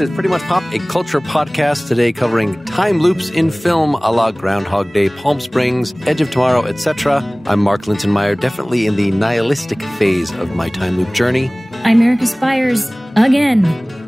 This is Pretty Much Pop, a culture podcast today covering time loops in film a la Groundhog Day, Palm Springs, Edge of Tomorrow, etc. I'm Mark Linsenmayer, definitely in the nihilistic phase of my time loop journey. I'm Erica Spyres again.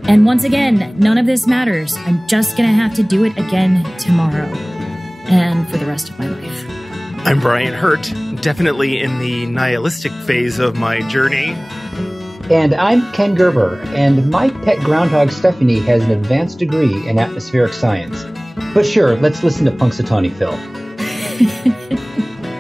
And once again, none of this matters. I'm just going to have to do it again tomorrow and for the rest of my life. I'm Brian Hirt, definitely in the nihilistic phase of my journey. And I'm Ken Gerber, and my pet groundhog Stephanie has an advanced degree in atmospheric science. But sure, let's listen to Punxsutawney Phil.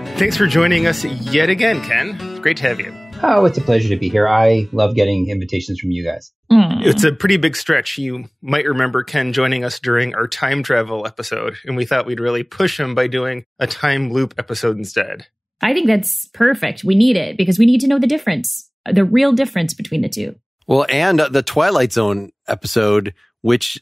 Thanks for joining us yet again, Ken. It's great to have you. Oh, it's a pleasure to be here. I love getting invitations from you guys. Aw. It's a pretty big stretch. You might remember Ken joining us during our time travel episode, and we thought we'd really push him by doing a time loop episode instead. I think that's perfect. We need it because we need to know the difference, the real difference between the two. Well, and uh, the Twilight Zone episode, which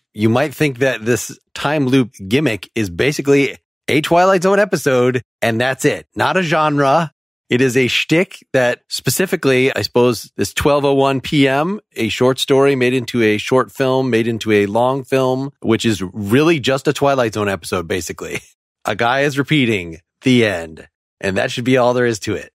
you might think that this time loop gimmick is basically a Twilight Zone episode, and that's it. Not a genre. It is a shtick that specifically, I suppose, this 1201 PM, a short story made into a short film, made into a long film, which is really just a Twilight Zone episode, basically. A guy is repeating the end. And that should be all there is to it.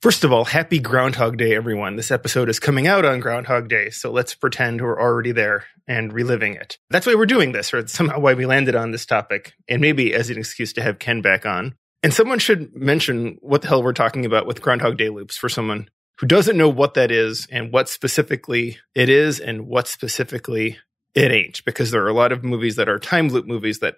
First of all, happy Groundhog Day, everyone. This episode is coming out on Groundhog Day, so let's pretend we're already there and reliving it. That's why we're doing this, or somehow why we landed on this topic, and maybe as an excuse to have Ken back on. And someone should mention what the hell we're talking about with Groundhog Day loops for someone who doesn't know what that is and what specifically it is and what specifically it ain't, because there are a lot of movies that are time loop movies that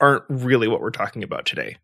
aren't really what we're talking about today.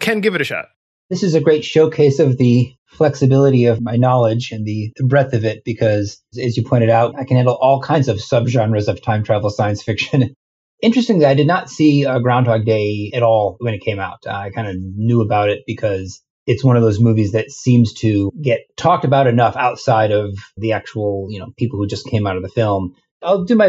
Ken, give it a shot. This is a great showcase of the flexibility of my knowledge and the, the breadth of it because, as you pointed out, I can handle all kinds of subgenres of time travel science fiction. Interestingly, I did not see uh, Groundhog Day at all when it came out. I kind of knew about it because it's one of those movies that seems to get talked about enough outside of the actual, you know, people who just came out of the film. I'll do my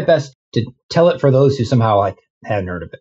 best to tell it for those who somehow like hadn't heard of it.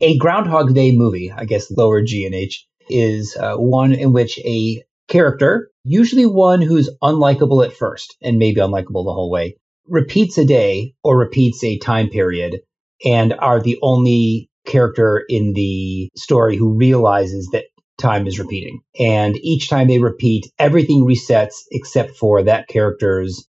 A Groundhog Day movie, I guess lower G and H, is uh, one in which a character, usually one who's unlikable at first and maybe unlikable the whole way, repeats a day or repeats a time period and are the only character in the story who realizes that time is repeating. And each time they repeat, everything resets except for that character's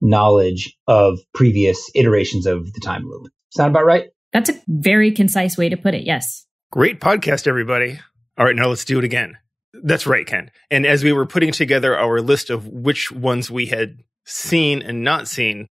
knowledge of previous iterations of the time loop. Sound about right? That's a very concise way to put it. Yes. Great podcast, everybody. All right, now let's do it again. That's right, Ken. And as we were putting together our list of which ones we had seen and not seen,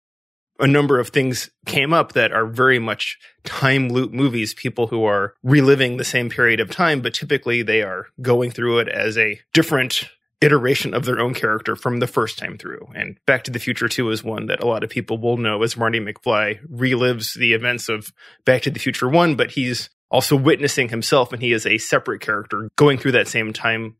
a number of things came up that are very much time loop movies, people who are reliving the same period of time, but typically they are going through it as a different iteration of their own character from the first time through. And Back to the Future 2 is one that a lot of people will know as Marty McFly relives the events of Back to the Future 1, but he's also witnessing himself and he is a separate character going through that same time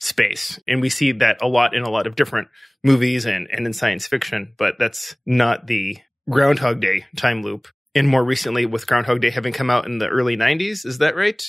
space. And we see that a lot in a lot of different movies and, and in science fiction, but that's not the Groundhog Day time loop. And more recently with Groundhog Day having come out in the early 90s, is that right?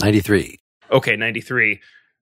93. Okay, 93.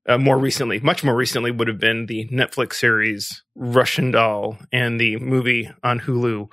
Uh, more recently, much more recently, would have been the Netflix series Russian Doll and the movie on Hulu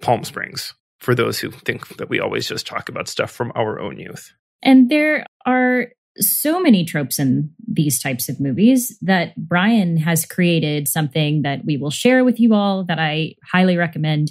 Palm Springs. For those who think that we always just talk about stuff from our own youth. And there are so many tropes in these types of movies that Brian has created something that we will share with you all that I highly recommend,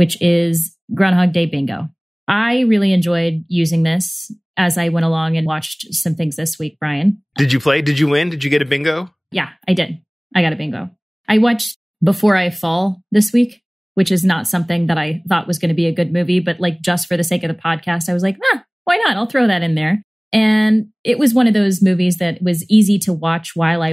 which is Groundhog Day Bingo. I really enjoyed using this as I went along and watched some things this week, Brian. Did you play? Did you win? Did you get a bingo? Yeah, I did. I got a bingo. I watched Before I Fall this week, which is not something that I thought was going to be a good movie, but like just for the sake of the podcast, I was like, ah, why not? I'll throw that in there. And it was one of those movies that was easy to watch while I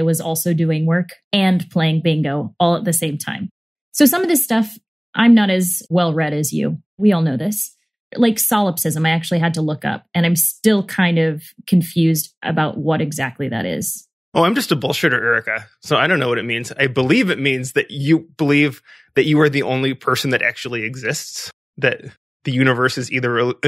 was also doing work and playing bingo all at the same time. So some of this stuff, I'm not as well read as you. We all know this. Like solipsism, I actually had to look up, and I'm still kind of confused about what exactly that is. Oh, I'm just a bullshitter, Erica. So I don't know what it means. I believe it means that you believe that you are the only person that actually exists, that the universe is either an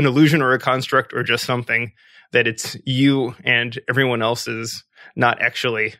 illusion or a construct or just something, that it's you and everyone else is not actually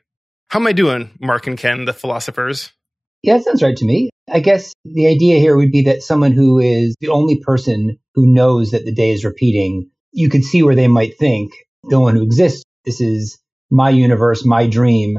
How am I doing, Mark and Ken, the philosophers? Yeah, that sounds right to me. I guess the idea here would be that someone who is the only person who knows that the day is repeating, you could see where they might think, the one who exists, this is my universe, my dream,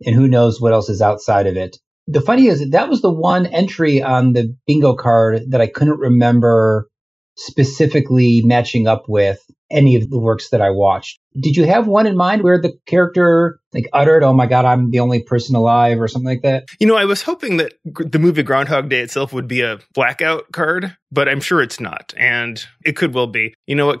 and who knows what else is outside of it. The funny is that, that was the one entry on the bingo card that I couldn't remember specifically matching up with any of the works that I watched. Did you have one in mind where the character like uttered, "Oh my god, I'm the only person alive" or something like that? You know, I was hoping that the movie Groundhog Day itself would be a blackout card, but I'm sure it's not, and it could well be. You know what,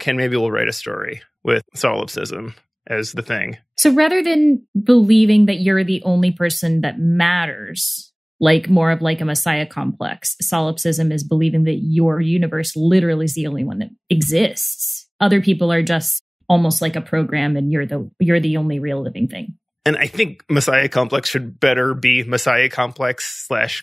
Ken? Maybe we'll write a story with solipsism as the thing. So rather than believing that you're the only person that matters, like more of like a messiah complex, solipsism is believing that your universe literally is the only one that exists. Other people are just almost like a program and you're the you're the only real living thing. And I think Messiah complex should better be Messiah complex slash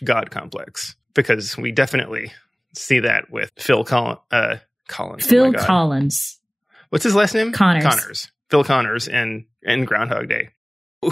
God complex because we definitely see that with Phil Collins. Uh, Collins. Oh Phil oh Collins. What's his last name? Connors. Connors. Phil Connors in, in Groundhog Day.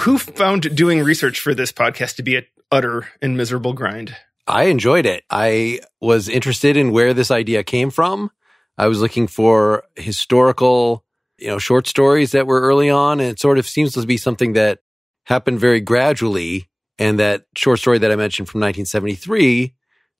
Who found doing research for this podcast to be an utter and miserable grind? I enjoyed it. I was interested in where this idea came from. I was looking for historical, you know, short stories that were early on, and it sort of seems to be something that happened very gradually. And that short story that I mentioned from 1973,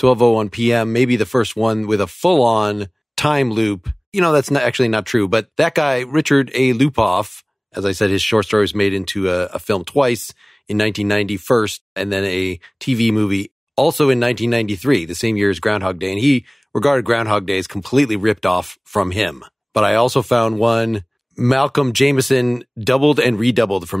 1201 p.m., maybe the first one with a full on time loop you know, that's not, actually not true. But that guy, Richard A. Lupoff, as I said, his short story was made into a, a film twice in 1990 first, and then a TV movie also in 1993, the same year as Groundhog Day. And he regarded Groundhog Day as completely ripped off from him. But I also found one, Malcolm Jameson doubled and redoubled from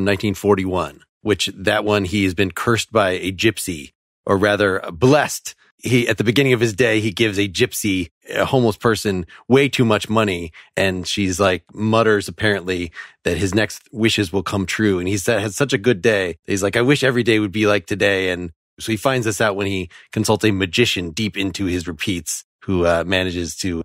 1941, which that one he has been cursed by a gypsy, or rather blessed he at the beginning of his day he gives a gypsy a homeless person way too much money. And she's like mutters apparently that his next wishes will come true. And he said had such a good day. He's like i wish every day would be like today. And so he finds this out when he consults a magician deep into his repeats who uh, manages to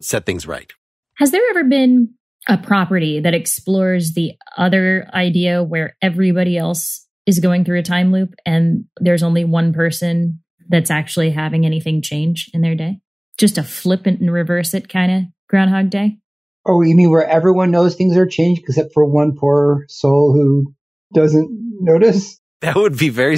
set things right. Has there ever been a property that explores the other idea where everybody else is going through a time loop and there's only one person that's actually having anything change in their day? Just a flip it and reverse it kind of Groundhog Day? Oh, you mean where everyone knows things are changed except for one poor soul who doesn't notice? That would be very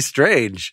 strange.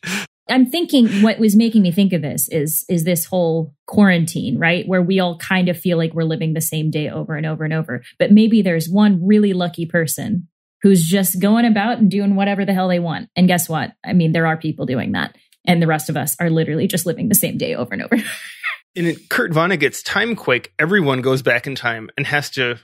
I'm thinking what was making me think of this is is this whole quarantine, right? Where we all kind of feel like we're living the same day over and over and over. But maybe there's one really lucky person who's just going about and doing whatever the hell they want. And guess what? I mean, there are people doing that and the rest of us are literally just living the same day over and over. in Kurt Vonnegut's Time Timequake, everyone goes back in time and has to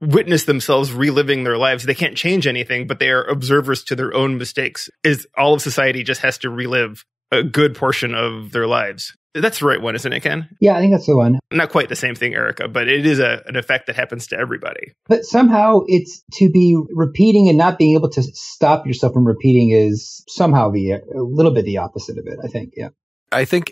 witness themselves reliving their lives. They can't change anything, but they are observers to their own mistakes. Is all of society just has to relive a good portion of their lives. That's the right one, isn't it, Ken? Yeah, I think that's the one. Not quite the same thing, Erica, but it is a, an effect that happens to everybody. But somehow it's to be repeating and not being able to stop yourself from repeating is somehow the a little bit the opposite of it, I think. Yeah. I think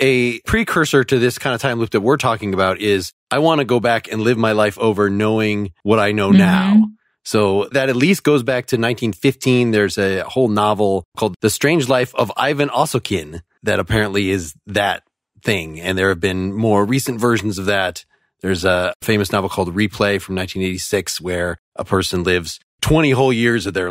a precursor to this kind of time loop that we're talking about is I want to go back and live my life over knowing what I know mm-hmm. now. So that at least goes back to 1915. There's a whole novel called The Strange Life of Ivan Osokin that apparently is that thing. And there have been more recent versions of that. There's a famous novel called Replay from 1986 where a person lives 20 whole years of their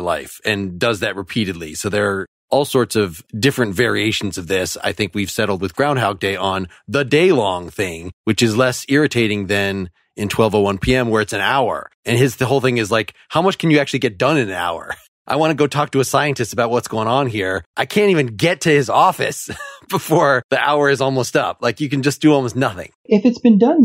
life and does that repeatedly. So there are all sorts of different variations of this. I think we've settled with Groundhog Day on the day long thing, which is less irritating than in 1201 p.m. where it's an hour. And his, the whole thing is like, how much can you actually get done in an hour? I want to go talk to a scientist about what's going on here. I can't even get to his office before the hour is almost up. Like you can just do almost nothing. If it's been done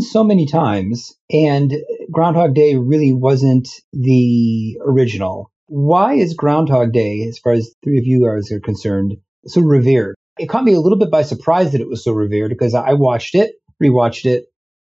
so many times and Groundhog Day really wasn't the original, why is Groundhog Day, as far as three of you guys are concerned, so revered? It caught me a little bit by surprise that it was so revered because I watched it, rewatched it.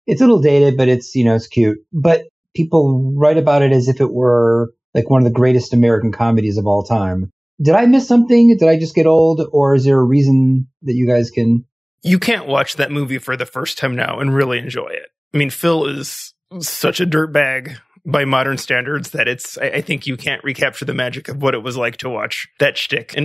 It's a little dated, but it's, you know, it's cute. But people write about it as if it were like one of the greatest American comedies of all time. Did I miss something? Did I just get old? Or is there a reason that you guys can? You can't watch that movie for the first time now and really enjoy it. I mean, Phil is such a dirtbag by modern standards that it's, I, I think you can't recapture the magic of what it was like to watch that shtick in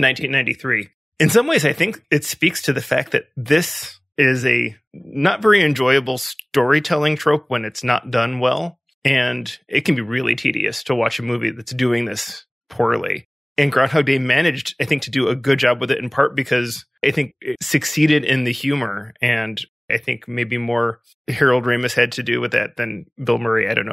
1993. In some ways, I think it speaks to the fact that this is a not very enjoyable storytelling trope when it's not done well. And it can be really tedious to watch a movie that's doing this poorly. And Groundhog Day managed, I think, to do a good job with it in part because I think it succeeded in the humor. And I think maybe more Harold Ramis had to do with that than Bill Murray. I don't know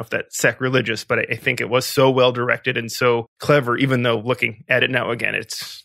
if that's sacrilegious, but I think it was so well directed and so clever, even though looking at it now again, it's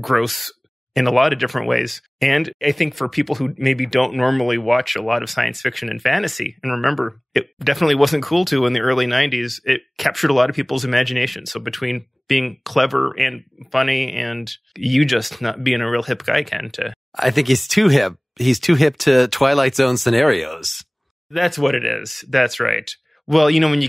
gross in a lot of different ways. And I think for people who maybe don't normally watch a lot of science fiction and fantasy, and remember, it definitely wasn't cool to in the early 90s, it captured a lot of people's imagination. So between being clever and funny and you just not being a real hip guy, Ken, to. I think he's too hip. He's too hip to Twilight Zone scenarios. That's what it is. That's right. Well, you know, when you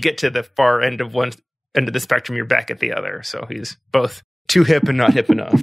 get to the far end of one end of the spectrum, you're back at the other. So he's both too hip and not hip enough.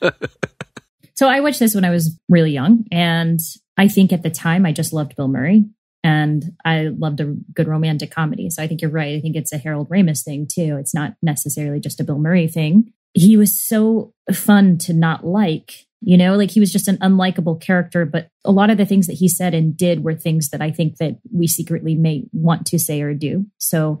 so I watched this when I was really young. And I think at the time I just loved Bill Murray and I loved a good romantic comedy. So I think you're right. I think it's a Harold Ramis thing too. It's not necessarily just a Bill Murray thing. He was so fun to not like, you know, like he was just an unlikable character. But a lot of the things that he said and did were things that I think that we secretly may want to say or do. So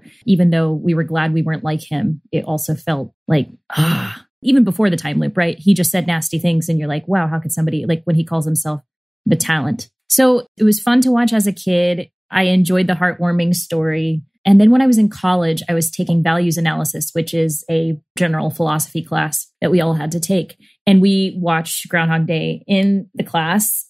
even though we were glad we weren't like him, it also felt like, ah, even before the time loop, right? He just said nasty things and you're like, wow, how could somebody like when he calls himself the talent? So it was fun to watch as a kid. I enjoyed the heartwarming story. And then when I was in college, I was taking values analysis, which is a general philosophy class that we all had to take. And we watched Groundhog Day in the class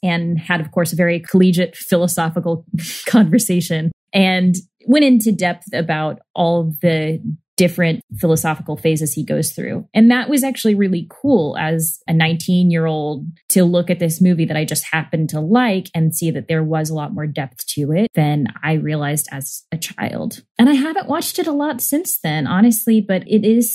and had, of course, a very collegiate philosophical conversation and went into depth about all the different philosophical phases he goes through. And that was actually really cool as a 19 year old to look at this movie that I just happened to like and see that there was a lot more depth to it than I realized as a child. And I haven't watched it a lot since then, honestly, but it is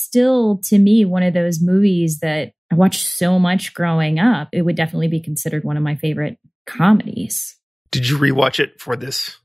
still to me one of those movies that I watched so much growing up. It would definitely be considered one of my favorite comedies. Did you rewatch it for this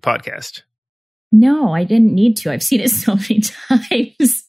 podcast? No, I didn't need to. I've seen it so many times.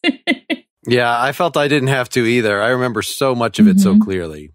yeah, I felt I didn't have to either. I remember so much of it mm-hmm. so clearly.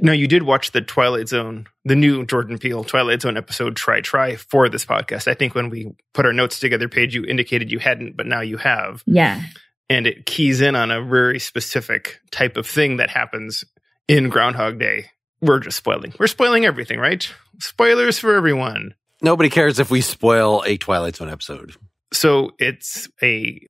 No, you did watch the Twilight Zone, the new Jordan Peele Twilight Zone episode, Try Try, for this podcast. I think when we put our notes together page, you indicated you hadn't, but now you have. Yeah. And it keys in on a very specific type of thing that happens in Groundhog Day. We're just spoiling. We're spoiling everything, right? Spoilers for everyone. Nobody cares if we spoil a Twilight Zone episode. So it's a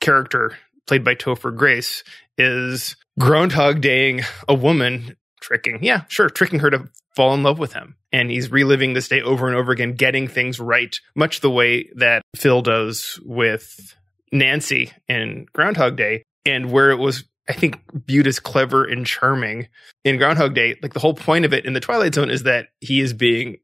character played by Topher Grace is Groundhog Daying a woman, tricking, yeah, sure, tricking her to fall in love with him. And he's reliving this day over and over again, getting things right, much the way that Phil does with Nancy in Groundhog Day. And where it was I think viewed as clever and charming in Groundhog Day. Like the whole point of it in the Twilight Zone is that he is being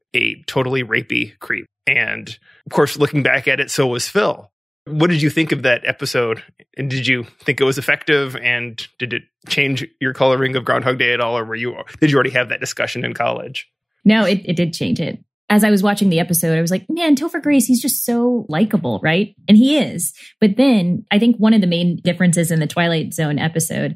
a totally rapey creep. And of course, looking back at it, so was Phil. What did you think of that episode? And did you think it was effective? And did it change your coloring of Groundhog Day at all, or were you did you already have that discussion in college? No, it, it did change it as I was watching the episode, I was like, man, Topher Grace, he's just so likable, right? And he is. But then I think one of the main differences in the Twilight Zone episode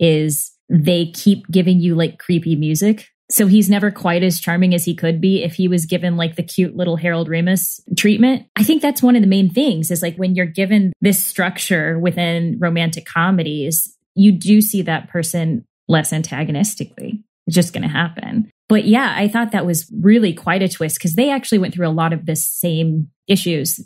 is they keep giving you like creepy music. So he's never quite as charming as he could be if he was given like the cute little Harold Ramis treatment. I think that's one of the main things is like when you're given this structure within romantic comedies, you do see that person less antagonistically. It's just going to happen. But yeah, I thought that was really quite a twist because they actually went through a lot of the same issues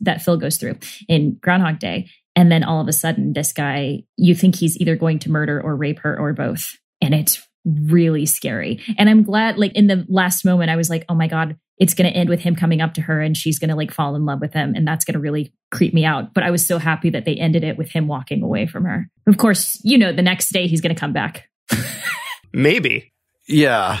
that Phil goes through in Groundhog Day. And then all of a sudden, this guy, you think he's either going to murder or rape her or both. And it's really scary. And I'm glad, like, in the last moment, I was like, oh my God, it's going to end with him coming up to her and she's going to like fall in love with him. And that's going to really creep me out. But I was so happy that they ended it with him walking away from her. Of course, you know, the next day he's going to come back. Maybe. Yeah.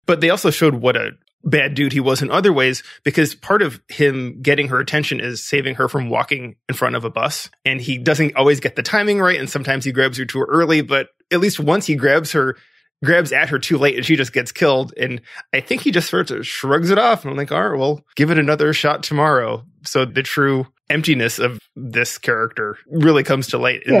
But they also showed what a bad dude he was in other ways because part of him getting her attention is saving her from walking in front of a bus. And he doesn't always get the timing right. And sometimes he grabs her too early, but at least once he grabs her, grabs at her too late and she just gets killed. And I think he just sort of shrugs it off. And I'm like, all right, well, give it another shot tomorrow. So the true emptiness of this character really comes to light in yeah,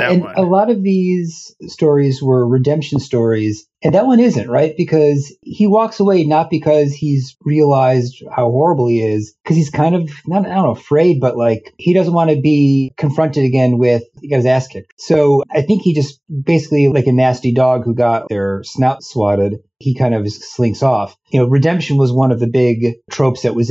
that and one. a lot of these stories were redemption stories, and that one isn't right because he walks away not because he's realized how horrible he is, because he's kind of not I don't know afraid, but like he doesn't want to be confronted again with he got his ass kicked. So I think he just basically like a nasty dog who got their snout swatted. He kind of slinks off. You know, redemption was one of the big tropes that was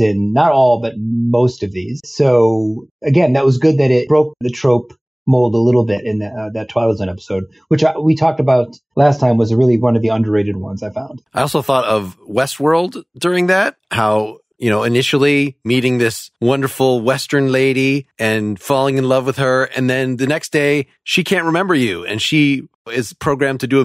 in not all, but most of these. So again, that was good that it broke the trope mold a little bit in that, uh, that Twilight Zone episode, which I, we talked about last time was really one of the underrated ones I found. I also thought of Westworld during that, how you know, initially meeting this wonderful Western lady and falling in love with her. And then the next day she can't remember you and she is programmed to do a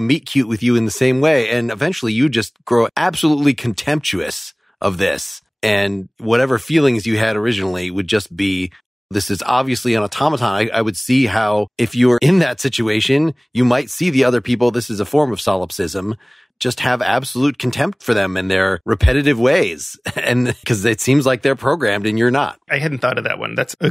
meet cute with you in the same way. And eventually you just grow absolutely contemptuous of this. And whatever feelings you had originally would just be this is obviously an automaton. I, I, would see how if you were in that situation, you might see the other people. This is a form of solipsism just have absolute contempt for them and their repetitive ways. And because it seems like they're programmed and you're not. I hadn't thought of that one. That's a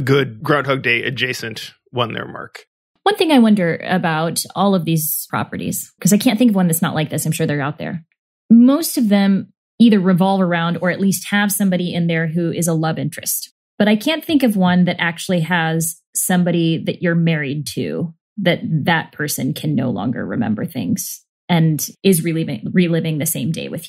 good Groundhog Day adjacent one there, Mark. One thing I wonder about all of these properties, because I can't think of one that's not like this. I'm sure they're out there. Most of them either revolve around or at least have somebody in there who is a love interest. But I can't think of one that actually has somebody that you're married to that that person can no longer remember things and is reliving reliving the same day with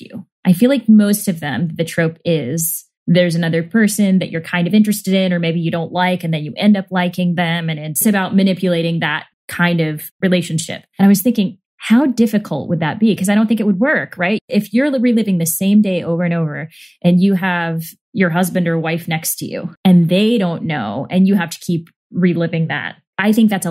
you. I feel like most of them, the trope is there's another person that you're kind of interested in, or maybe you don't like, and then you end up liking them. And it's about manipulating that kind of relationship. And I was thinking, how difficult would that be? Because I don't think it would work, right? If you're reliving the same day over and over and you have your husband or wife next to you and they don't know, and you have to keep reliving that, I think that's a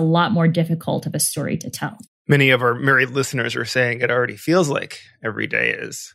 lot more difficult of a story to tell many of our married listeners are saying it already feels like every day is.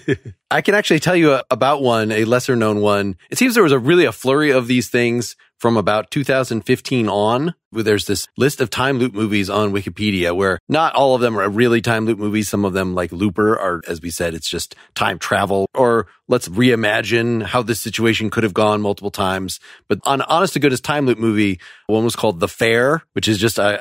I can actually tell you about one, a lesser known one. It seems there was a really a flurry of these things from about 2015 on. There's this list of time loop movies on Wikipedia where not all of them are really time loop movies. Some of them, like Looper, are, as we said, it's just time travel or let's reimagine how this situation could have gone multiple times. But on honest to goodness time loop movie, one was called The Fare, which is just a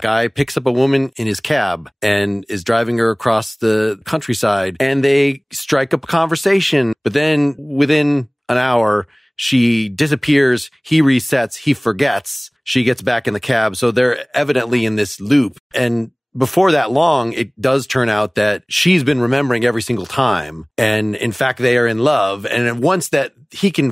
guy picks up a woman in his cab and is driving her across the countryside and they strike up a conversation. But then within an hour, she disappears. He resets. He forgets. She gets back in the cab. So they're evidently in this loop. And before that long, it does turn out that she's been remembering every single time. And in fact, they are in love. And once that he can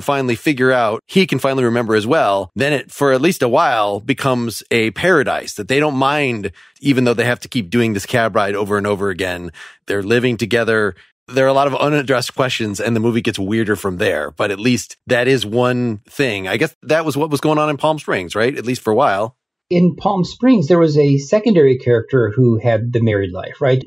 finally figure out, he can finally remember as well, then it, for at least a while, becomes a paradise that they don't mind, even though they have to keep doing this cab ride over and over again. They're living together there are a lot of unaddressed questions and the movie gets weirder from there. But at least that is one thing. I guess that was what was going on in Palm Springs, right? At least for a while. In Palm Springs, there was a secondary character who had the married life, right?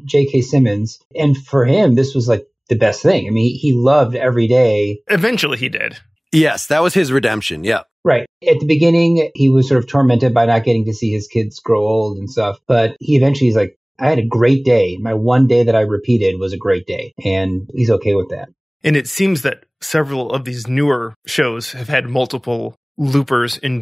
J.K. Simmons. And for him, this was like the best thing. I mean, he loved every day. Eventually, he did. Yes, that was his redemption. Yeah. Right. At the beginning, he was sort of tormented by not getting to see his kids grow old and stuff. But he eventually is like, I had a great day. My one day that I repeated was a great day, and he's okay with that. And it seems that several of these newer shows have had multiple loopers in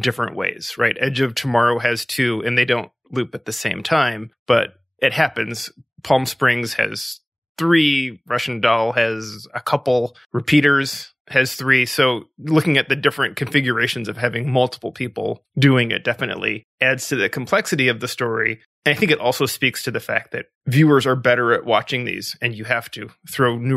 different ways, right? Edge of Tomorrow has two, and they don't loop at the same time, but it happens. Palm Springs has three, Russian Doll has a couple, Repeaters has three. So looking at the different configurations of having multiple people doing it definitely adds to the complexity of the story. And I think it also speaks to the fact that viewers are better at watching these and you have to throw new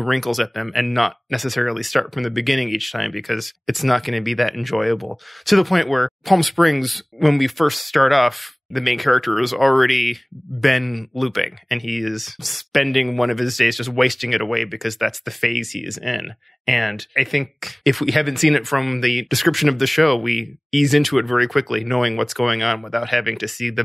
wrinkles at them and not necessarily start from the beginning each time because it's not going to be that enjoyable. To the point where Palm Springs, when we first start off, the main character has already been looping and he is spending one of his days just wasting it away because that's the phase he is in. And I think if we haven't seen it from the description of the show, we ease into it very quickly, knowing what's going on without having to see the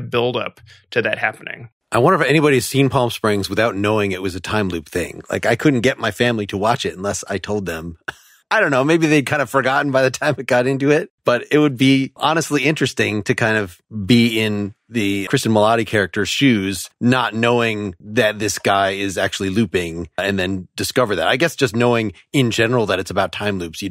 build up to that happening. I wonder if anybody's seen Palm Springs without knowing it was a time loop thing. Like I couldn't get my family to watch it unless I told them. I don't know. Maybe they'd kind of forgotten by the time it got into it, but it would be honestly interesting to kind of be in the Cristin Milioti character's shoes, not knowing that this guy is actually looping and then discover that. I guess just knowing in general that it's about time loops, you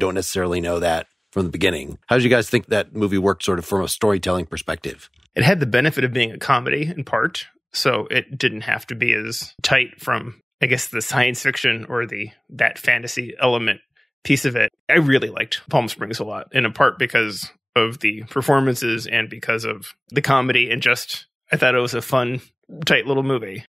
don't necessarily know that from the beginning. How did you guys think that movie worked sort of from a storytelling perspective? It had the benefit of being a comedy in part, so it didn't have to be as tight from I guess the science fiction or the that fantasy element piece of it. I really liked Palm Springs a lot, and in part because of the performances and because of the comedy and just I thought it was a fun, tight little movie.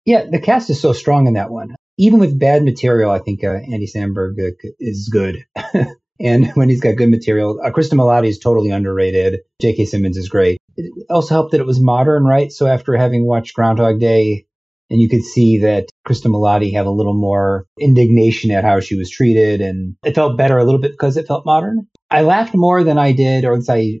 Yeah, the cast is so strong in that one. Even with bad material, I think uh, Andy Samberg uh, is good. and when he's got good material, uh, Cristin Milioti is totally underrated. J.K. Simmons is great. It also helped that it was modern, right? So after having watched Groundhog Day, and you could see that Krista Milioti had a little more indignation at how she was treated, and it felt better a little bit because it felt modern. I laughed more than I did, or I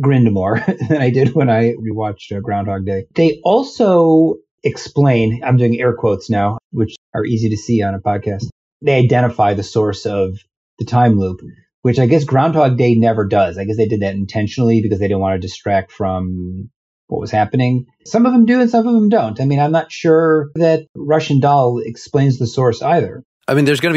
grinned more than I did when I rewatched uh, Groundhog Day. They also explain, I'm doing air quotes now, which are easy to see on a podcast. They identify the source of the time loop, which I guess Groundhog Day never does. I guess they did that intentionally because they didn't want to distract from what was happening. Some of them do and some of them don't. I mean, I'm not sure that Russian Doll explains the source either. I mean, there's going to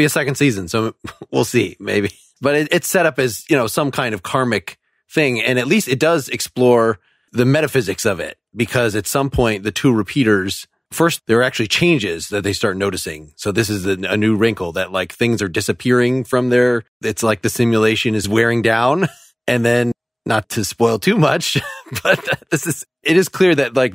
be a second season, so we'll see, maybe. But it, it's set up as, you know, some kind of karmic thing. And at least it does explore the metaphysics of it because at some point, the two repeaters, first, there are actually changes that they start noticing. So this is a, new wrinkle that like things are disappearing from their, it's like the simulation is wearing down. And then not to spoil too much, but this is, it is clear that like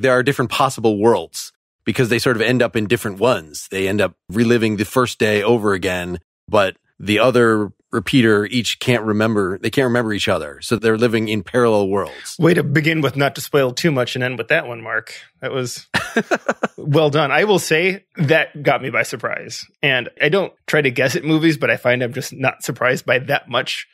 there are different possible worlds because they sort of end up in different ones. They end up reliving the first day over again, but the other repeater each can't remember, they can't remember each other. So they're living in parallel worlds. Way to begin with not to spoil too much and end with that one, Mark. That was well done. I will say that got me by surprise. And I don't try to guess at movies, but I find I'm just not surprised by that much.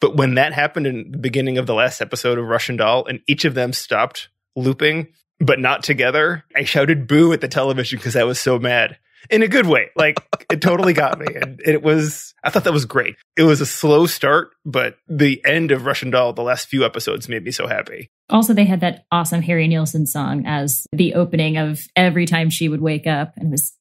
But when that happened in the beginning of the last episode of Russian Doll and each of them stopped looping, but not together, I shouted boo at the television because I was so mad in a good way. Like it totally got me. And it was, I thought that was great. It was a slow start, but the end of Russian Doll, the last few episodes made me so happy. Also, they had that awesome Harry Nilsson song as the opening of every time she would wake up. And it was,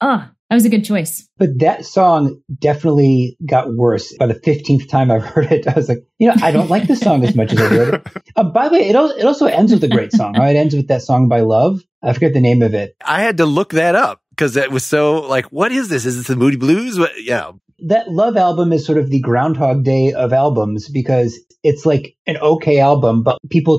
oh, that was a good choice. But that song definitely got worse. By the 15th time I've heard it, I was like, you know, I don't like this song as much as I did. Uh, by the way, it, it also ends with a great song. Right? It ends with that song by Love. I forget the name of it. I had to look that up because it was so like, what is this? Is this the Moody Blues? What, yeah. That Love album is sort of the Groundhog Day of albums because it's like an okay album, but people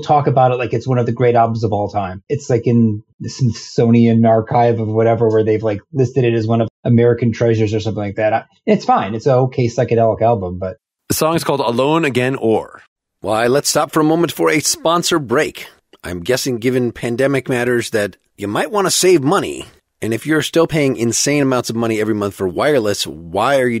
talk about it like it's one of the great albums of all time. It's like in the Smithsonian archive of whatever, where they've like listed it as one of American treasures or something like that. It's fine. It's an okay psychedelic album, but the song is called Alone Again or. Why, let's stop for a moment for a sponsor break. I'm guessing given pandemic matters that you might want to save money and if you're still paying insane amounts of money every month for wireless, why are you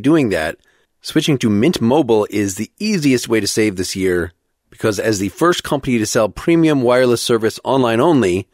doing that? Switching to Mint Mobile is the easiest way to save this year because as the first company to sell premium wireless service online only,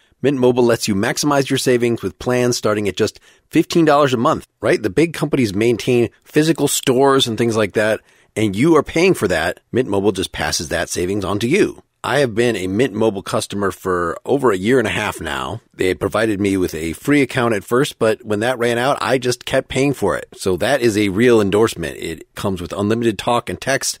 Mint Mobile lets you maximize your savings with plans starting at just $15 a month, right? The big companies maintain physical stores and things like that, and you are paying for that. Mint Mobile just passes that savings on to you. I have been a Mint Mobile customer for over a year and a half now. They provided me with a free account at first, but when that ran out, I just kept paying for it. So that is a real endorsement. It comes with unlimited talk and text.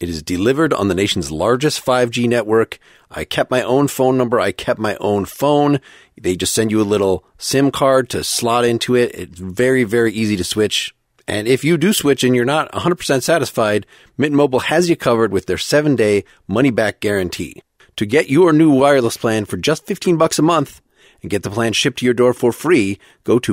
It is delivered on the nation's largest 5G network. I kept my own phone number. I kept my own phone. They just send you a little SIM card to slot into it. It's very, very easy to switch. And if you do switch and you're not 100% satisfied, Mint Mobile has you covered with their seven day money back guarantee. To get your new wireless plan for just 15 bucks a month and get the plan shipped to your door for free, go to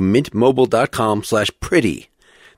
mintmobile.com slash pretty.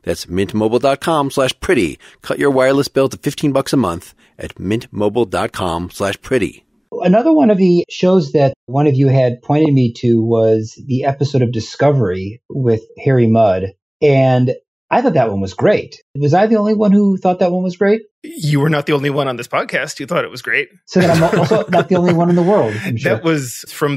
That's mintmobile.com slash pretty. Cut your wireless bill to 15 bucks a month at mintmobile.com slash pretty. Another one of the shows that one of you had pointed me to was the episode of Discovery with Harry Mudd. And I thought that one was great. Was I the only one who thought that one was great? You were not the only one on this podcast who thought it was great. So I'm also not the only one in the world. Sure. That was from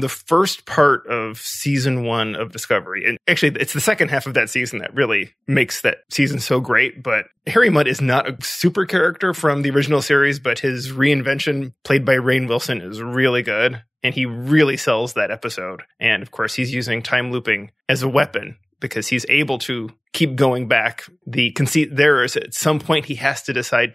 the first part of season one of Discovery. And actually, it's the second half of that season that really makes that season so great. But Harry Mudd is not a super character from the original series, but his reinvention, played by Rainn Wilson, is really good. And he really sells that episode. And of course, he's using time looping as a weapon because he's able to keep going back. The conceit there is at some point he has to decide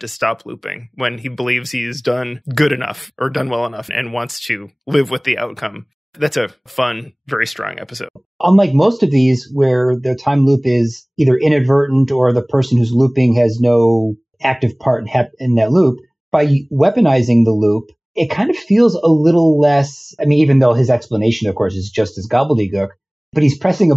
to stop looping when he believes he's done good enough or done well enough and wants to live with the outcome. That's a fun, very strong episode. Unlike most of these, where the time loop is either inadvertent or the person who's looping has no active part in, that loop, by weaponizing the loop, it kind of feels a little less. I mean, even though his explanation, of course, is just as gobbledygook, but he's pressing a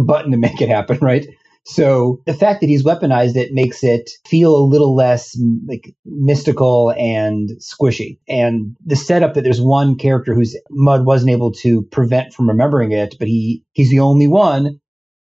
button to make it happen, right? So the fact that he's weaponized it makes it feel a little less like mystical and squishy. And the setup that there's one character whose Mud wasn't able to prevent from remembering it, but he he's the only one.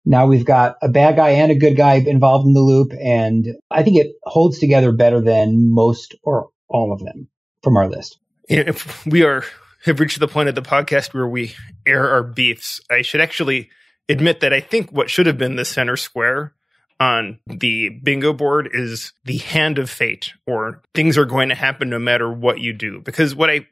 Now we've got a bad guy and a good guy involved in the loop, and I think it holds together better than most or all of them from our list. If we are have reached the point of the podcast where we air our beefs, I should actually admit that I think what should have been the center square on the bingo board is the hand of fate, or things are going to happen no matter what you do. Because what I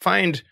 find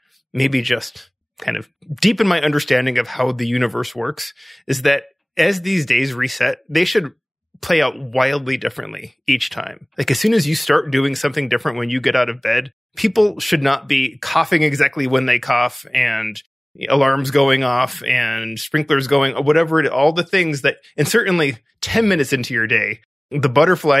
maybe just kind of deep in my understanding of how the universe works is that as these days reset, they should play out wildly differently each time. Like as soon as you start doing something different when you get out of bed, people should not be coughing exactly when they cough and alarms going off and sprinklers going, whatever it, all the things that, and certainly 10 minutes into your day, the butterfly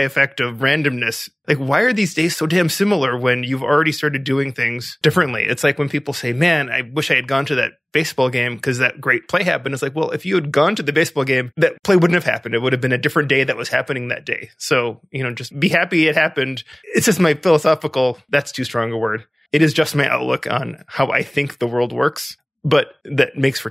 effect of randomness. Like, why are these days so damn similar when you've already started doing things differently? It's like when people say, man, I wish I had gone to that baseball game because that great play happened. It's like, well, if you had gone to the baseball game, that play wouldn't have happened. It would have been a different day that was happening that day. So, you know, just be happy it happened. It's just my philosophical, that's too strong a word. It is just my outlook on how I think the world works but that makes for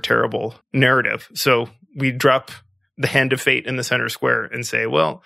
terrible narrative. So we drop the hand of fate in the center square and say, well,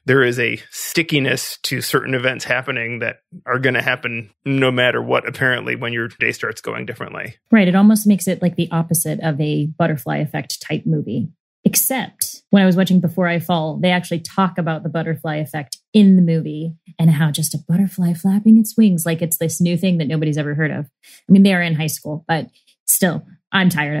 there is a stickiness to certain events happening that are going to happen no matter what, apparently, when your day starts going differently. Right. It almost makes it like the opposite of a butterfly effect type movie. Except when I was watching Before I Fall, they actually talk about the butterfly effect in the movie and how just a butterfly flapping its wings, like it's this new thing that nobody's ever heard of. I mean, they are in high school, but still, I'm tired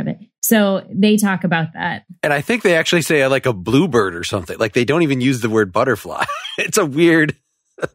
of it. So they talk about that. And I think they actually say uh, like a bluebird or something. Like they don't even use the word butterfly. it's a weird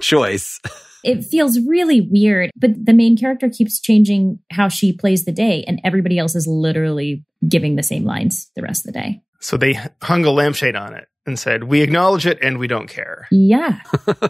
choice. It feels really weird, but the main character keeps changing how she plays the day, and everybody else is literally giving the same lines the rest of the day. So they hung a lampshade on it and said, "We acknowledge it and we don't care." Yeah.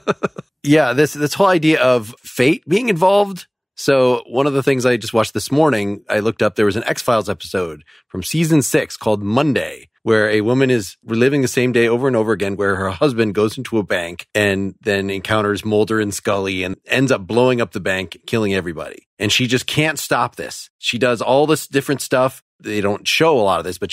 yeah, this this whole idea of fate being involved so one of the things I just watched this morning, I looked up, there was an X-Files episode from season six called Monday, where a woman is reliving the same day over and over again, where her husband goes into a bank and then encounters Mulder and Scully and ends up blowing up the bank, killing everybody. And she just can't stop this. She does all this different stuff they don't show a lot of this, but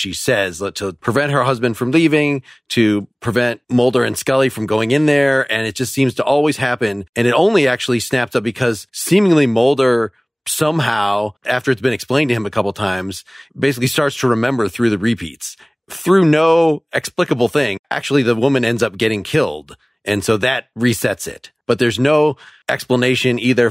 she says to prevent her husband from leaving, to prevent Mulder and Scully from going in there. And it just seems to always happen. And it only actually snapped up because seemingly Mulder somehow, after it's been explained to him a couple times, basically starts to remember through the repeats. Through no explicable thing, actually the woman ends up getting killed. And so that resets it. But there's no explanation either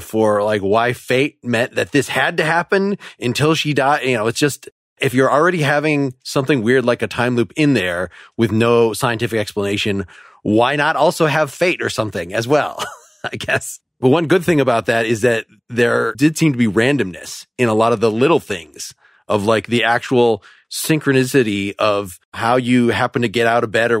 for like why fate meant that this had to happen until she died. You know, it's just, if you're already having something weird like a time loop in there with no scientific explanation, why not also have fate or something as well? I guess. But one good thing about that is that there did seem to be randomness in a lot of the little things of like the actual synchronicity of how you happen to get out of bed or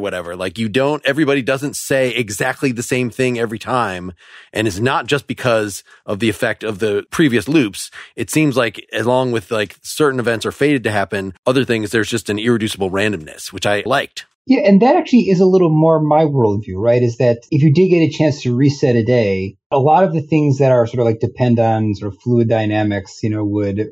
whatever. Like you don't, everybody doesn't say exactly the same thing every time. And it's not just because of the effect of the previous loops. It seems like along with like certain events are fated to happen, other things, there's just an irreducible randomness, which I liked. Yeah, and that actually is a little more my worldview, right? Is that if you did get a chance to reset a day, a lot of the things that are sort of like depend on sort of fluid dynamics, you know, would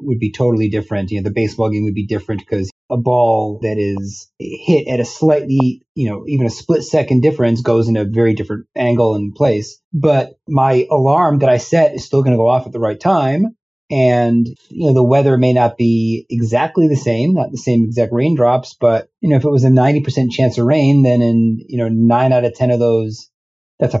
would be totally different. You know, the baseball game would be different because a ball that is hit at a slightly, you know, even a split second difference goes in a very different angle and place. But my alarm that I set is still going to go off at the right time and you know the weather may not be exactly the same not the same exact raindrops but you know if it was a 90% chance of rain then in you know 9 out of 10 of those that's how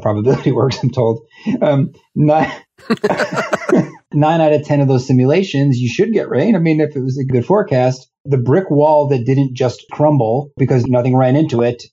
probability works i'm told um nine, nine out of 10 of those simulations, you should get rain. I mean, if it was a good forecast, the brick wall that didn't just crumble because nothing ran into it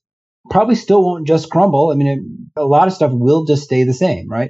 probably still won't just crumble. I mean, it, a lot of stuff will just stay the same, right?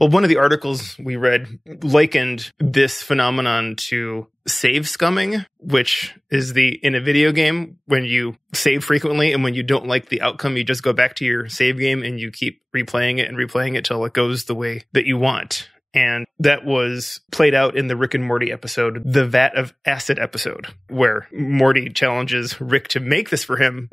Well, one of the articles we read likened this phenomenon to save scumming, which is the in a video game when you save frequently and when you don't like the outcome, you just go back to your save game and you keep replaying it and replaying it till it goes the way that you want. And that was played out in the Rick and Morty episode, the Vat of Acid episode, where Morty challenges Rick to make this for him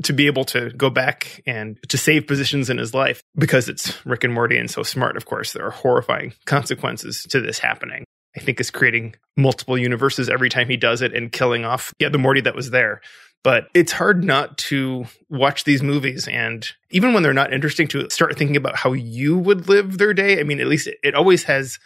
to be able to go back and to save positions in his life because it's Rick and Morty and so smart, of course. There are horrifying consequences to this happening. I think is creating multiple universes every time he does it and killing off, yeah, the Morty that was there but it's hard not to watch these movies and even when they're not interesting to start thinking about how you would live their day. I mean at least it, it, always has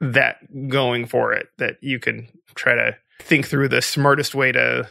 that going for it that you can try to think through the smartest way to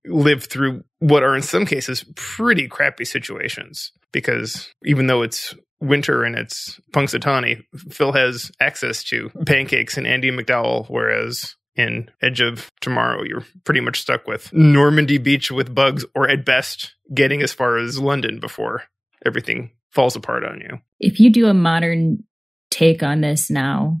live through what are in some cases pretty crappy situations. Because even though it's winter and it's punxsutawney phil has access to pancakes and Andie MacDowell, whereas in Edge of Tomorrow, you're pretty much stuck with Normandy Beach with bugs, or at best, getting as far as London before everything falls apart on you. If you do a modern take on this now,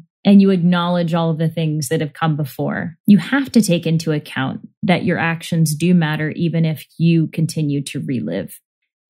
and you acknowledge all of the things that have come before, you have to take into account that your actions do matter, even if you continue to relive.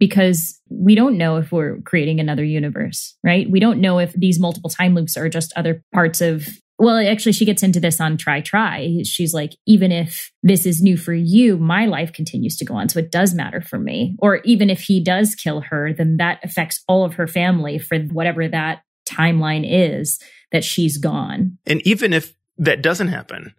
Because we don't know if we're creating another universe, right? We don't know if these multiple time loops are just other parts of well, actually, she gets into this on Try Try. She's like, even if this is new for you, my life continues to go on. So it does matter for me. Or even if he does kill her, then that affects all of her family for whatever that timeline is that she's gone. And even if that doesn't happen,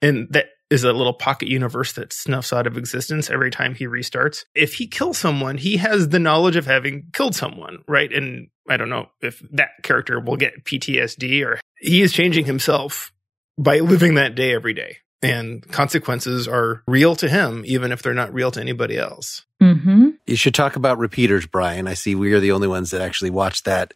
and that is a little pocket universe that snuffs out of existence every time he restarts. If he kills someone, he has the knowledge of having killed someone, right? And I don't know if that character will get PTSD or he is changing himself by living that day every day. And consequences are real to him, even if they're not real to anybody else. Mm-hmm. You should talk about repeaters, Brian. I see we are the only ones that actually watched that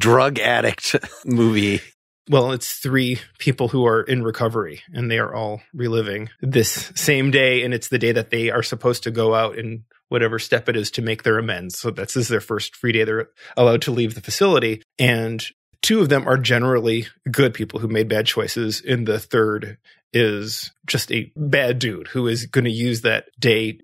drug addict movie. Well, it's three people who are in recovery and they are all reliving this same day. And it's the day that they are supposed to go out and whatever step it is to make their amends. So this is their first free day they're allowed to leave the facility. And two of them are generally good people who made bad choices. And the third is just a bad dude who is going to use that day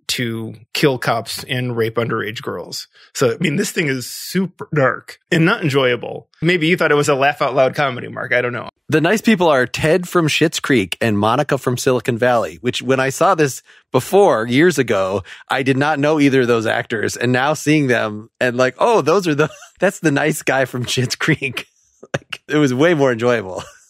to kill cops and rape underage girls. So, I mean, this thing is super dark and not enjoyable. Maybe you thought it was a laugh out loud comedy, Mark. I don't know. The nice people are Ted from Schitt's Creek and Monica from Silicon Valley, which when I saw this before years ago, I did not know either of those actors. And now seeing them and like, oh, those are the, that's the nice guy from Schitt's Creek. like, it was way more enjoyable.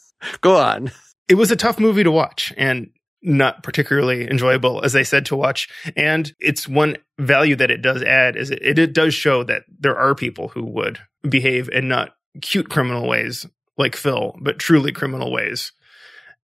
Go on. It was a tough movie to watch and not particularly enjoyable, as I said, to watch. And it's one value that it does add is it, it does show that there are people who would behave in not cute criminal ways like Phil, but truly criminal ways.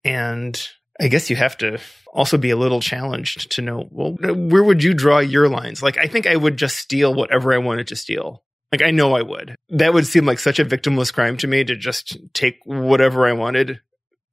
And I guess you have to also be a little challenged to know, well, where would you draw your lines? Like, I think I would just steal whatever I wanted to steal. Like I know I would. That would seem like such a victimless crime to me to just take whatever I wanted,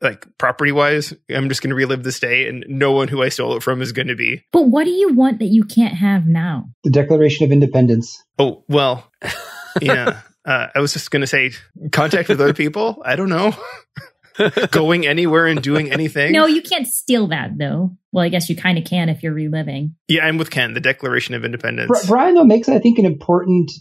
like property wise. I'm just going to relive this day, and no one who I stole it from is going to be. But what do you want that you can't have now? The Declaration of Independence. Oh well, yeah. uh, I was just going to say contact with other people. I don't know. going anywhere and doing anything. No, you can't steal that though. Well, I guess you kind of can if you're reliving. Yeah, I'm with Ken. The Declaration of Independence. Brian though makes I think an important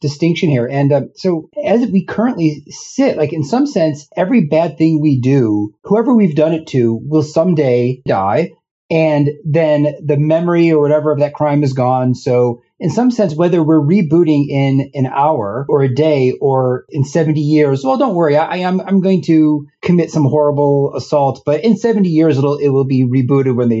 distinction here, and uh, so as we currently sit, like in some sense, every bad thing we do, whoever we've done it to, will someday die, and then the memory or whatever of that crime is gone. So in some sense, whether we're rebooting in an hour or a day or in 70 years, well, don't worry. I, am I'm, I'm going to commit some horrible assault, but in 70 years, it'll, it will be rebooted when they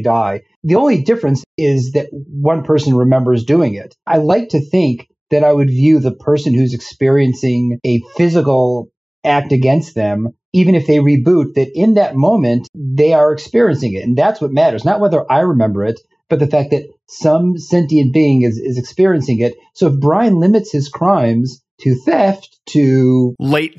die. The only difference is that one person remembers doing it. I like to think that I would view the person who's experiencing a physical act against them, even if they reboot, that in that moment, they are experiencing it. And that's what matters, not whether I remember it, but the fact that some sentient being is, is experiencing it. So if Brian limits his crimes to theft, to late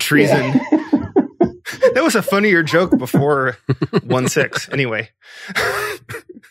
treason. Yeah. that was a funnier joke before one six. Anyway,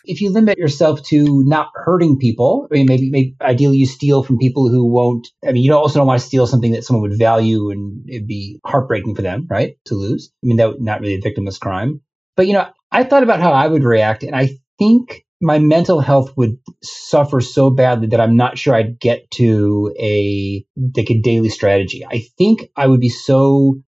if you limit yourself to not hurting people, I mean, maybe, maybe ideally you steal from people who won't. I mean, you also don't want to steal something that someone would value and it'd be heartbreaking for them, right? To lose. I mean, that would not really a victimless crime. But you know, I thought about how I would react, and I think my mental health would suffer so badly that I'm not sure I'd get to a like a daily strategy. I think I would be so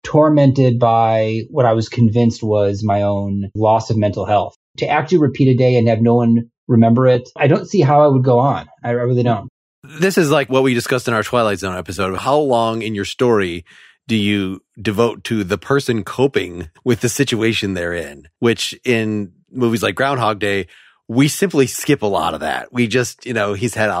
tormented by what I was convinced was my own loss of mental health. To actually repeat a day and have no one remember it, I don't see how I would go on. I really don't. This is like what we discussed in our Twilight Zone episode. How long in your story do you devote to the person coping with the situation they're in? Which in movies like Groundhog Day, we simply skip a lot of that. We just, you know, he's had a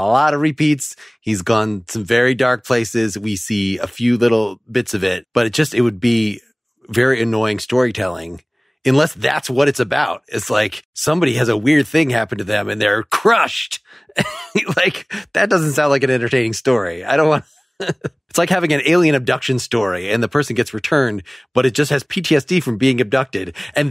lot of repeats. He's gone some very dark places. We see a few little bits of it, but it just, it would be very annoying storytelling unless that's what it's about. It's like somebody has a weird thing happen to them and they're crushed. like that doesn't sound like an entertaining story. I don't want it's like having an alien abduction story and the person gets returned, but it just has PTSD from being abducted. And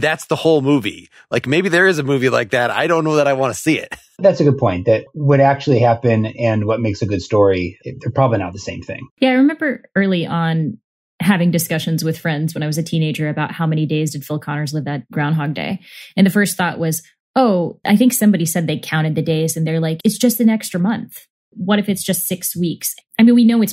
that's the whole movie. Like maybe there is a movie like that. I don't know that I want to see it. That's a good point. That what actually happened and what makes a good story, they're probably not the same thing. Yeah, I remember early on having discussions with friends when I was a teenager about how many days did Phil Connors live that Groundhog Day. And the first thought was, oh, I think somebody said they counted the days and they're like, it's just an extra month what if it's just six weeks? I mean, we know it's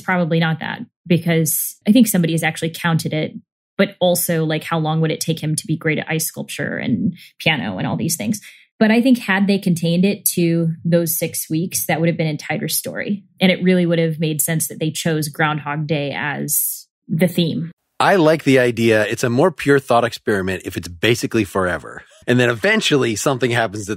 probably not that because I think somebody has actually counted it, but also like how long would it take him to be great at ice sculpture and piano and all these things. But I think had they contained it to those six weeks, that would have been a tighter story. And it really would have made sense that they chose Groundhog Day as the theme. I like the idea. It's a more pure thought experiment if it's basically forever. And then eventually something happens that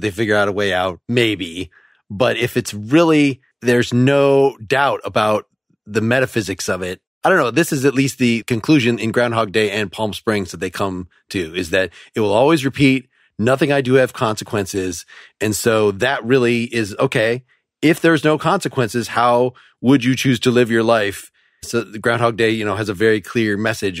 they figure out a way out, maybe. But if it's really there's no doubt about the metaphysics of it. I don't know. This is at least the conclusion in Groundhog Day and Palm Springs that they come to is that it will always repeat. Nothing I do have consequences. And so that really is okay. If there's no consequences, how would you choose to live your life? So Groundhog Day, you know, has a very clear message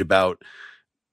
about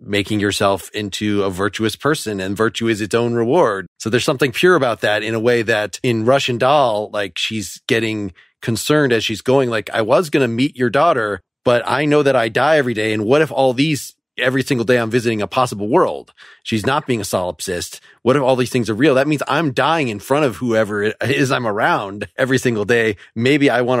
making yourself into a virtuous person and virtue is its own reward. So there's something pure about that in a way that in Russian doll, like she's getting concerned as she's going, like, I was going to meet your daughter, but I know that I die every day. And what if all these every single day I'm visiting a possible world. She's not being a solipsist. What if all these things are real? That means I'm dying in front of whoever it is I'm around every single day. Maybe I want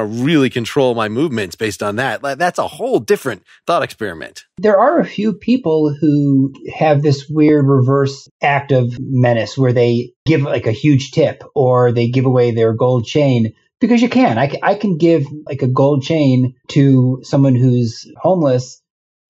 to really control my movements based on that. That's a whole different thought experiment. There are a few people who have this weird reverse act of menace where they give like a huge tip or they give away their gold chain because you can. I, I can give like a gold chain to someone who's homeless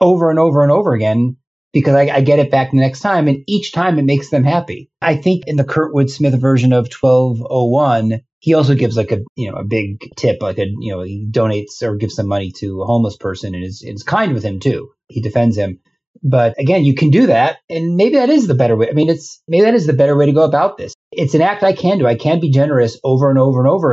over and over and over again because I, I, get it back the next time. And each time it makes them happy. I think in the Kurtwood Smith version of 1201, he also gives like a, you know, a big tip, like a, you know, he donates or gives some money to a homeless person and is, is kind with him too. He defends him. But again, you can do that. And maybe that is the better way. I mean, it's maybe that is the better way to go about this. It's an act I can do. I can be generous over and over and over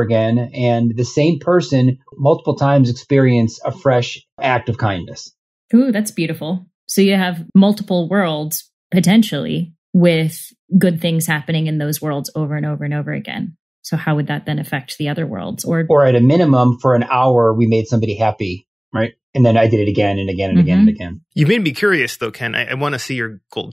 again. And the same person multiple times experience a fresh act of kindness. Ooh, that's beautiful. So you have multiple worlds potentially with good things happening in those worlds over and over and over again. So how would that then affect the other worlds? Or or at a minimum for an hour we made somebody happy, right? And then I did it again and again and mm-hmm. again and again. You made me curious though, Ken. I, I want to see your gold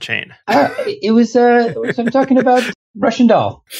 chain. Uh, it was uh I'm talking about Russian doll.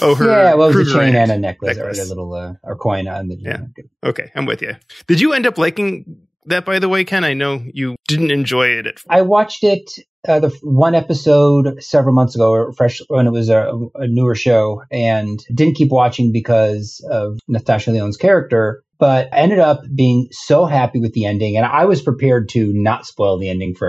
Oh, her yeah. Well, it was a chain and a necklace, necklace. or a little uh, or coin on the. Yeah. Okay, I'm with you. Did you end up liking that, by the way, Ken? I know you didn't enjoy it. At- I watched it uh, the one episode several months ago, or fresh when it was a, a, newer show, and didn't keep watching because of Natasha Lyonne's character. But I ended up being so happy with the ending, and I was prepared to not spoil the ending for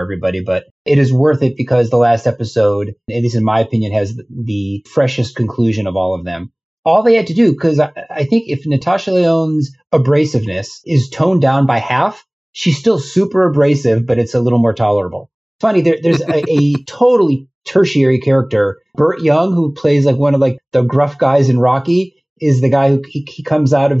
everybody. But it is worth it because the last episode, at least in my opinion, has the freshest conclusion of all of them all they had to do, because I, I, think if Natasha Lyonne's abrasiveness is toned down by half, she's still super abrasive, but it's a little more tolerable. Funny, there, there's a, a totally tertiary character, Burt Young, who plays like one of like the gruff guys in Rocky, is the guy who he, he comes out of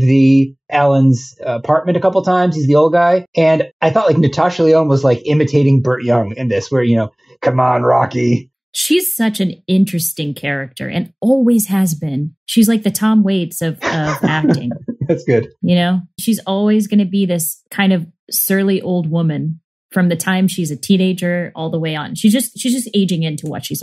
the Alan's apartment a couple times. He's the old guy, and I thought like Natasha Lyonne was like imitating Burt Young in this, where you know Come on, Rocky. She's such an interesting character and always has been. She's like the Tom Waits of, of acting. That's good. You know, she's always going to be this kind of surly old woman from the time she's a teenager all the way on. She's just she's just aging into what she's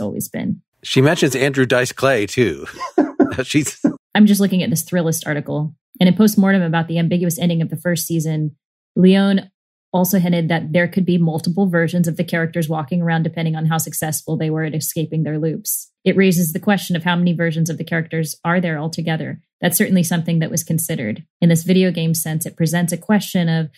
always been. She mentions Andrew Dice Clay too. she's I'm just looking at this Thrillist article. And in postmortem about the ambiguous ending of the first season, Lyonne also hinted that there could be multiple versions of the characters walking around depending on how successful they were at escaping their loops. It raises the question of how many versions of the characters are there altogether. That's certainly something that was considered. In this video game sense, it presents a question of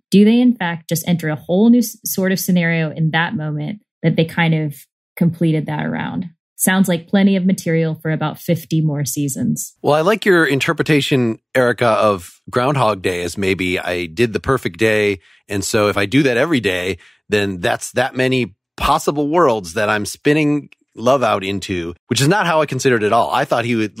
do they, in fact, just enter a whole new sort of scenario in that moment that they kind of completed that around? Sounds like plenty of material for about 50 more seasons. Well, I like your interpretation, Erica, of Groundhog Day as maybe I did the perfect day. And so if I do that every day, then that's that many possible worlds that I'm spinning love out into, which is not how I considered it at all. I thought he would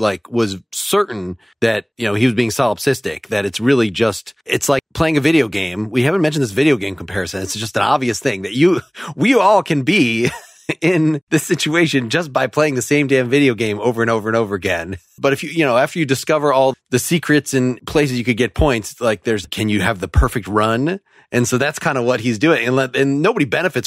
like was certain that, you know, he was being solipsistic, that it's really just, it's like playing a video game. We haven't mentioned this video game comparison. It's just an obvious thing that you, we all can be in this situation just by playing the same damn video game over and over and over again. But if you, you know, after you discover all the secrets and places you could get points, like there's, can you have the perfect run? And so that's kind of what he's doing. And, let, and nobody benefits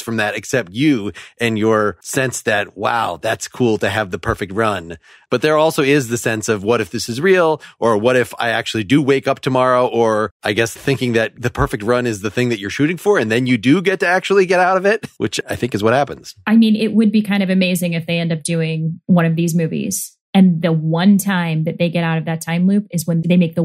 from that except you and your sense that, wow, that's cool to have the perfect run. But there also is the sense of what if this is real? Or what if I actually do wake up tomorrow? Or I guess thinking that the perfect run is the thing that you're shooting for. And then you do get to actually get out of it, which I think is what happens. I mean, it would be kind of amazing if they end up doing one of these movies. And the one time that they get out of that time loop is when they make the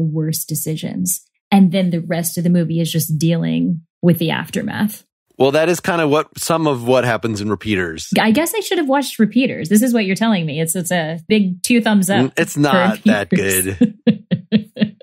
worst decisions. And then the rest of the movie is just dealing with the aftermath. Well, that is kind of what some of what happens in repeaters. I guess I should have watched repeaters. This is what you're telling me. It's it's a big two thumbs up. Mm, it's not that good.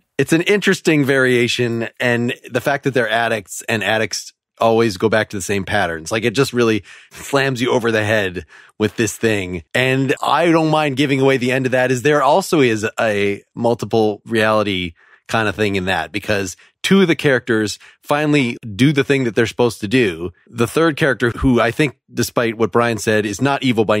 it's an interesting variation and the fact that they're addicts and addicts always go back to the same patterns. Like it just really slams you over the head with this thing. And I don't mind giving away the end of that is there also is a multiple reality kind of thing in that because two of the characters finally do the thing that they're supposed to do. The third character, who I think, despite what Brian said, is not evil by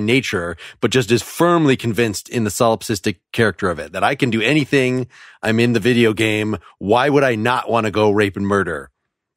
nature, but just is firmly convinced in the solipsistic character of it that I can do anything. I'm in the video game. Why would I not want to go rape and murder?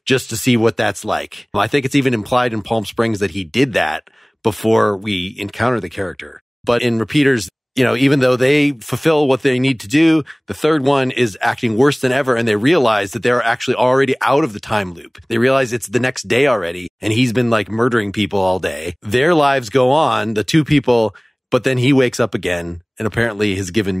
Just to see what that's like. I think it's even implied in Palm Springs that he did that before we encounter the character. But in Repeaters, you know, even though they fulfill what they need to do, the third one is acting worse than ever. And they realize that they're actually already out of the time loop. They realize it's the next day already. And he's been like murdering people all day. Their lives go on, the two people, but then he wakes up again and apparently has given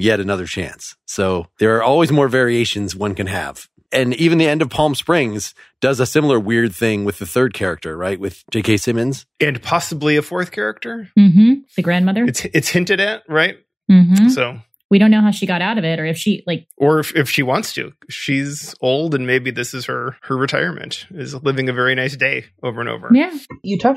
yet another chance. So there are always more variations one can have and even the end of Palm Springs does a similar weird thing with the third character, right? With J.K. Simmons and possibly a fourth character. Mm-hmm. The grandmother. It's it's hinted at, right? Mm-hmm. So we don't know how she got out of it, or if she like, or if, if she wants to. She's old, and maybe this is her her retirement is living a very nice day over and over. Yeah. You talked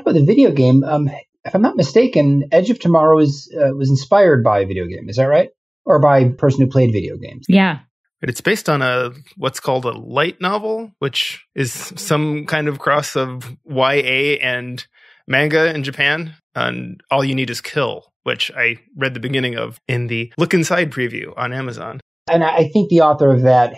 about the video game. Um, if I'm not mistaken, Edge of Tomorrow is uh, was inspired by a video game. Is that right? Or by a person who played video games? Yeah. It's based on a what's called a light novel, which is some kind of cross of YA and manga in Japan. And all you need is kill, which I read the beginning of in the look inside preview on Amazon. And I think the author of that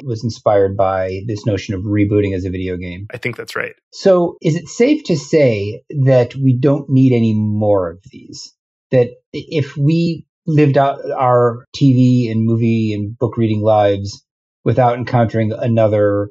was inspired by this notion of rebooting as a video game. I think that's right. So, is it safe to say that we don't need any more of these? That if we lived out our TV and movie and book reading lives without encountering another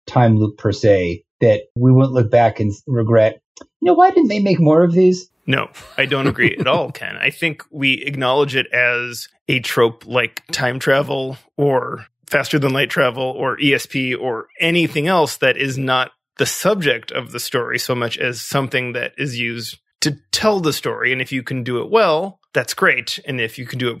time loop per se, that we wouldn't look back and regret, you know, why didn't they make more of these? No, I don't agree at all, Ken. I think we acknowledge it as a trope like time travel or faster than light travel or ESP or anything else that is not the subject of the story so much as something that is used to tell the story. And if you can do it well, that's great. And if you can do it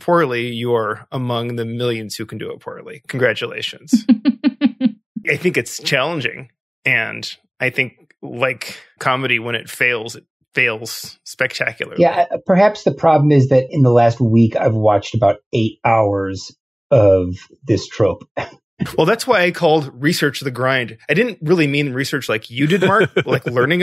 poorly, you're among the millions who can do it poorly. Congratulations. I think it's challenging. And I think, like comedy, when it fails, it fails spectacularly. Yeah, uh, perhaps the problem is that in the last week, I've watched about eight hours of this trope. well, that's why I called research the grind. I didn't really mean research like you did, Mark, like learning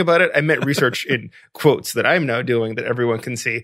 about it. I meant research in quotes that I'm now doing that everyone can see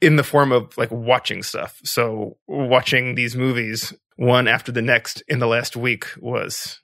in the form of like watching stuff. So watching these movies one after the next in the last week was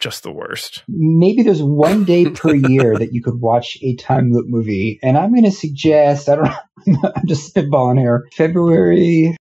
just the worst. Maybe there's one day per year that you could watch a time loop movie, and I'm going to suggest I don't. I'm just spitballing here. February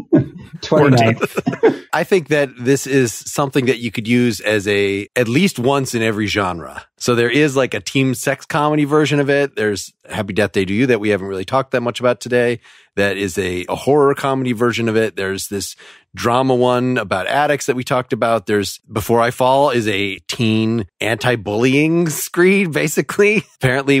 29th. I think that this is something that you could use as a at least once in every genre. So there is like a team sex comedy version of it. There's Happy Death Day to You that we haven't really talked that much about today. That is a, a horror comedy version of it. There's this drama one about addicts that we talked about. There's Before I Fall is a teen anti-bullying screed, basically. Apparently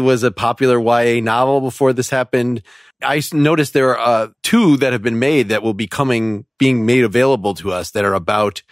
was a popular YA novel before this happened. I noticed there are uh, two that have been made that will be coming, being made available to us that are about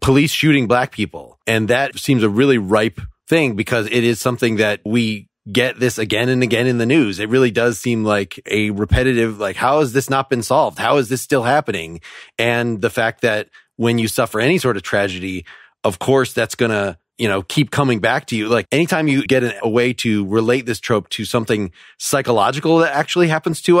police shooting black people. And that seems a really ripe thing because it is something that we get this again and again in the news. It really does seem like a repetitive, like, how has this not been solved? How is this still happening? And the fact that when you suffer any sort of tragedy, of course, that's going to you know, keep coming back to you. Like anytime you get a way to relate this trope to something psychological that actually happens to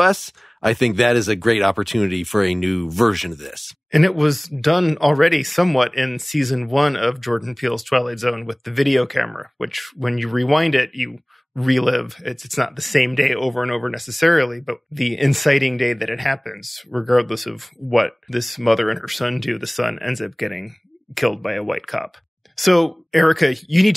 us, I think that is a great opportunity for a new version of this. And it was done already somewhat in season one of Jordan Peele's Twilight Zone with the video camera, which when you rewind it, you relive. It's it's not the same day over and over necessarily, but the inciting day that it happens, regardless of what this mother and her son do, the son ends up getting killed by a white cop. So, Erica, you need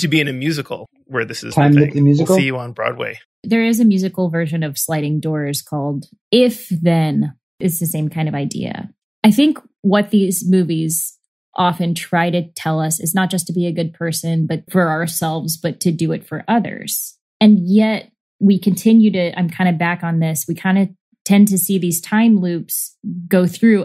to be in a musical where this is Time the, the musical. We'll see you on Broadway. There is a musical version of Sliding Doors called If Then. It's the same kind of idea. I think what these movies often try to tell us is not just to be a good person, but for ourselves, but to do it for others. And yet we continue to, I'm kind of back on this. We kind of tend to see these time loops go through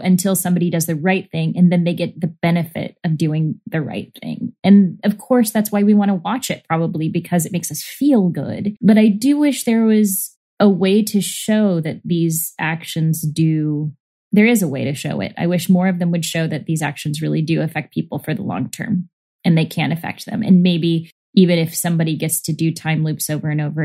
until somebody does the right thing and then they get the benefit of doing the right thing. And of course, that's why we want to watch it, probably because it makes us feel good. But I do wish there was a way to show that these actions do. There is a way to show it. I wish more of them would show that these actions really do affect people for the long term and they can affect them. And maybe even if somebody gets to do time loops over and over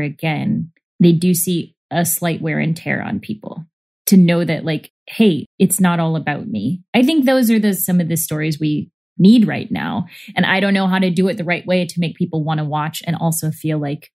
again, they do see a slight wear and tear on people to know that like hey it's not all about me. I think those are the some of the stories we need right now. And i don't know how to do it the right way to make people want to watch and also feel like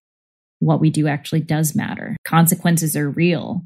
what we do actually does matter. Consequences are real.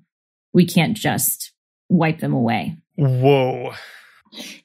We can't just wipe them away. Whoa.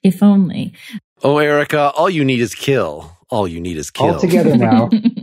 If only. Oh erica all you need is kill. All you need is kill. All together now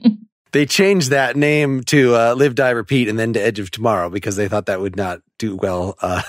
they changed that name to uh, Live, Die, Repeat, and then to Edge of Tomorrow because they thought that would not do well uh,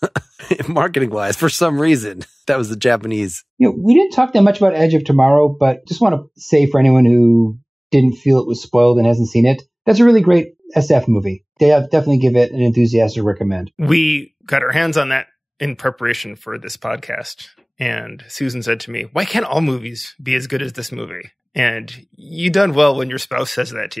marketing wise for some reason. That was the Japanese. You know, we didn't talk that much about Edge of Tomorrow, but just want to say for anyone who didn't feel it was spoiled and hasn't seen it, that's a really great SF movie. They definitely give it an enthusiastic recommend. We got our hands on that in preparation for this podcast. And Susan said to me, Why can't all movies be as good as this movie? And you done well when your spouse says that to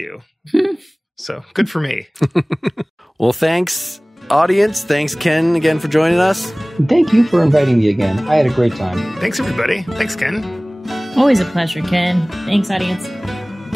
you. Hmm. so good for me. well, thanks, audience. Thanks, Ken, again for joining us. Thank you for inviting me again. I had a great time. Thanks, everybody. Thanks, Ken. Always a pleasure, Ken. Thanks, audience.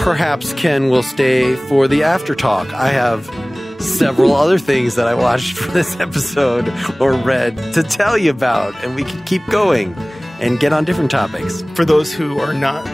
Perhaps Ken will stay for the after talk. I have several other things that I watched for this episode or read to tell you about, and we can keep going and get on different topics. For those who are not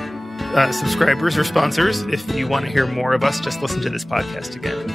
uh, subscribers or sponsors, if you want to hear more of us, just listen to this podcast again.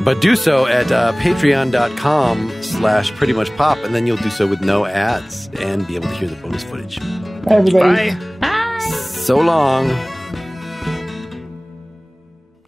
but do so at uh, patreon.com slash pretty much pop, and then you'll do so with no ads and be able to hear the bonus footage. Bye, everybody. Bye. Bye. So long.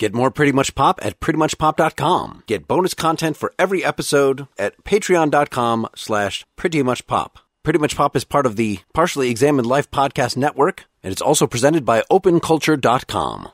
Get more Pretty Much Pop at prettymuchpop.com. Get bonus content for every episode at patreon.com slash prettymuchpop. Pretty Much Pop is part of the Partially Examined Life Podcast Network, and it's also presented by OpenCulture.com.